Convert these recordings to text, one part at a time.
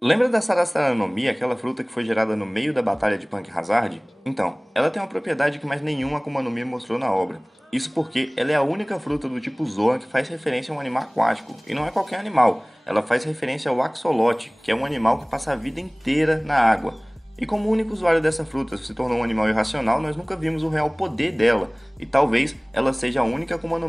Lembra da Sarastanomi, aquela fruta que foi gerada no meio da batalha de Punk Hazard? Então, ela tem uma propriedade que mais nenhuma Akuma no Mi mostrou na obra. Isso porque ela é a única fruta do tipo Zoan que faz referência a um animal aquático, e não é qualquer animal, ela faz referência ao axolote, que é um animal que passa a vida inteira na água. E como o único usuário dessa fruta se tornou um animal irracional, nós nunca vimos o real poder dela, e talvez ela seja a única Akuma no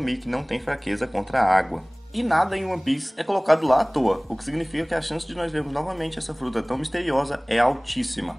Mi que não tem fraqueza contra a água. E nada em One Piece é colocado lá à toa, o que significa que a chance de nós vermos novamente essa fruta tão misteriosa é altíssima.